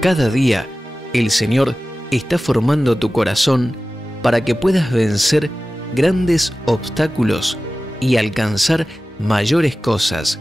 Cada día el Señor está formando tu corazón para que puedas vencer grandes obstáculos y alcanzar mayores cosas.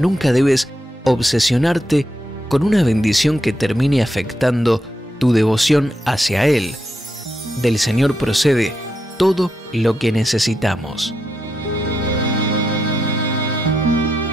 Nunca debes obsesionarte con una bendición que termine afectando tu devoción hacia Él. Del Señor procede todo lo que necesitamos.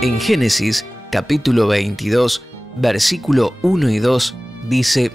En Génesis capítulo 22, versículo 1 y 2 dice,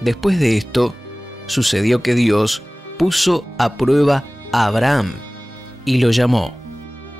Después de esto, sucedió que Dios puso a prueba a Abraham y lo llamó,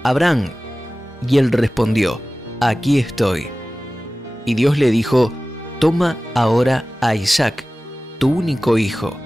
Abraham, y él respondió, aquí estoy. Y Dios le dijo, toma ahora a Isaac, tu único hijo,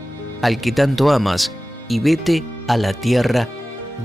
al que tanto amas, y vete a la tierra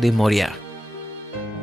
de Moriah.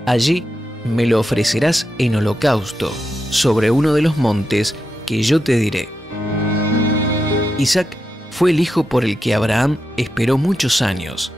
Allí me lo ofrecerás en holocausto sobre uno de los montes que yo te diré. Isaac fue el hijo por el que Abraham esperó muchos años,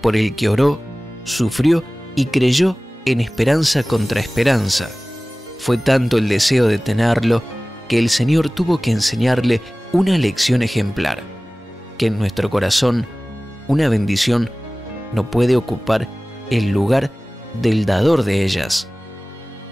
por el que oró, sufrió y creyó en esperanza contra esperanza. Fue tanto el deseo de tenerlo que el Señor tuvo que enseñarle una lección ejemplar, que en nuestro corazón una bendición no puede ocupar el lugar del dador de ellas.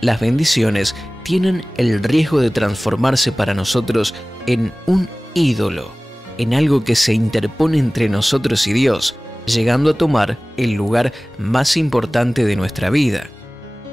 Las bendiciones tienen el riesgo de transformarse para nosotros en un ídolo, en algo que se interpone entre nosotros y Dios, llegando a tomar el lugar más importante de nuestra vida.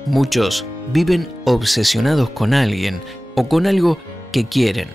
Muchos viven obsesionados con alguien o con algo que quieren,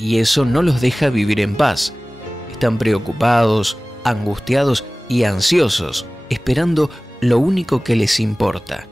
y eso no los deja vivir en paz. Están preocupados, angustiados y ansiosos, esperando lo único que les importa.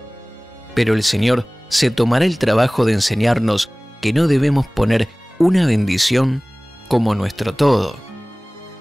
Pero el Señor se tomará el trabajo de enseñarnos que no debemos poner una bendición como nuestro todo.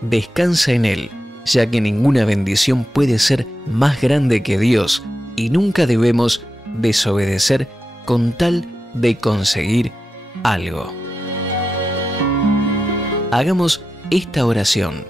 Descansa en Él, ya que ninguna bendición puede ser más grande que Dios y nunca debemos desobedecer con tal de conseguir algo. Hagamos esta oración.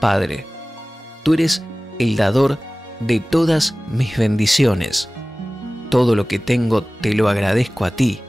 Padre, tú eres el dador de todas mis bendiciones. Todo lo que tengo te lo agradezco a ti.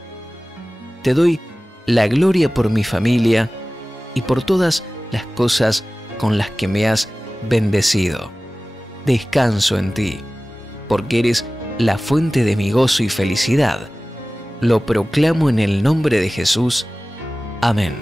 Te doy la gloria por mi familia y por todas las cosas con las que me has bendecido. Descanso en ti, porque eres la fuente de mi gozo y felicidad. Lo proclamo en el nombre de Jesús. Amén.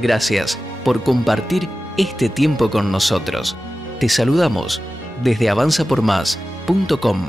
Gracias por compartir este tiempo con nosotros. Te saludamos desde avanzapormás.com.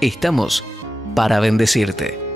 Estamos para bendecirte.